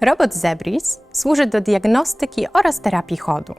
Robot Zebris służy do diagnostyki oraz terapii chodu.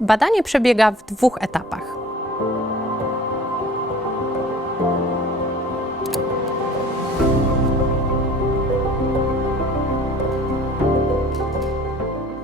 Badanie przebiega w dwóch etapach.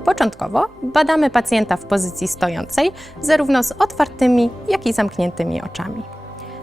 Początkowo badamy pacjenta w pozycji stojącej, zarówno z otwartymi, jak i zamkniętymi oczami.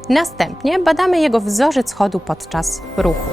Następnie badamy jego wzorzec chodu podczas ruchu.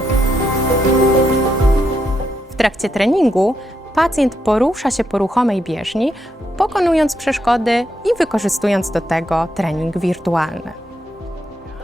Trakcie treningu pacjent porusza się po ruchomej bieżni, pokonując przeszkody i wykorzystując do tego trening wirtualny.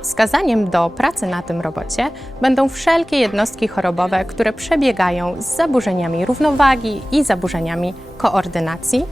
Wskazaniem do pracy na tym robocie będą wszelkie jednostki chorobowe, które przebiegają z zaburzeniami równowagi i zaburzeniami koordynacji,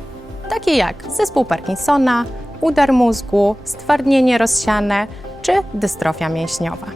takie jak zespół Parkinsona, udar mózgu, stwardnienie rozsiane czy dystrofia mięśniowa.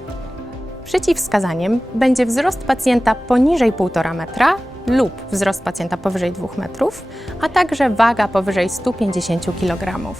Przeciwwskazaniem będzie wzrost pacjenta poniżej 1,5 metra lub wzrost pacjenta powyżej 2 metrów, a także waga powyżej 150 kg.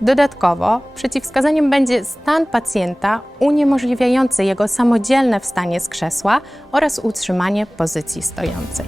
Dodatkowo przeciwwskazaniem będzie stan pacjenta uniemożliwiający jego samodzielne wstanie z krzesła oraz utrzymanie pozycji stojącej.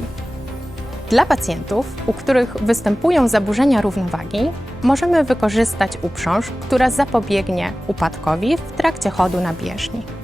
Dla pacjentów, u których występują zaburzenia równowagi, możemy wykorzystać uprząż, która zapobiegnie upadkowi w trakcie chodu na bieżni.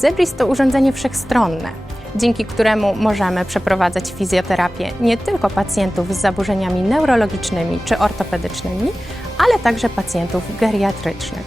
Zebris to urządzenie wszechstronne, dzięki któremu możemy przeprowadzać fizjoterapię nie tylko pacjentów z zaburzeniami neurologicznymi czy ortopedycznymi, ale także pacjentów geriatrycznych.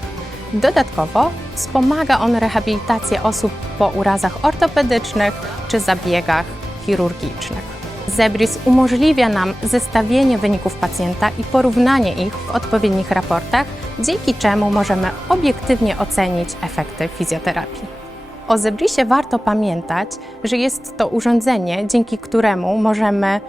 Dodatkowo wspomaga on rehabilitację osób po urazach ortopedycznych czy zabiegach chirurgicznych. Zebris umożliwia nam zestawienie wyników pacjenta i porównanie ich w odpowiednich raportach, dzięki czemu możemy obiektywnie ocenić efekty fizjoterapii. O Zebrisie warto pamiętać, że jest to urządzenie, dzięki któremu możemy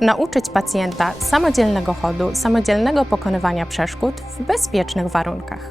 nauczyć pacjenta samodzielnego chodu, samodzielnego pokonywania przeszkód w bezpiecznych warunkach.